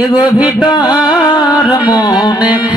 ভিতর মনে খ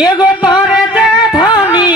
এগো তরে যে ধনী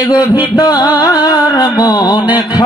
এগো ভিতর মনে খ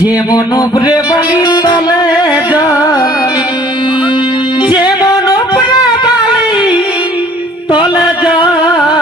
যেমন উপরে বালি তলে জল যেমন উপরে বালি তলে জল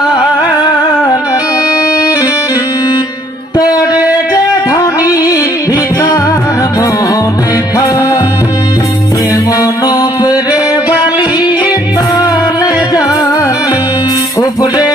উপরে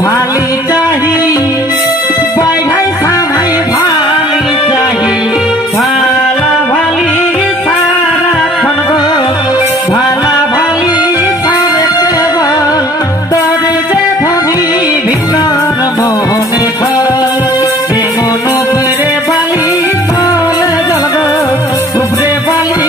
ভালি চাহি বাই ভাই সাভাই ভালি চাহি। ভালা ভালি সারা খনগ ভালা ভালি সারে কেবল তোর যে ধনি ভিতর মন